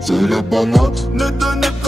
Söyle bana. Neden hep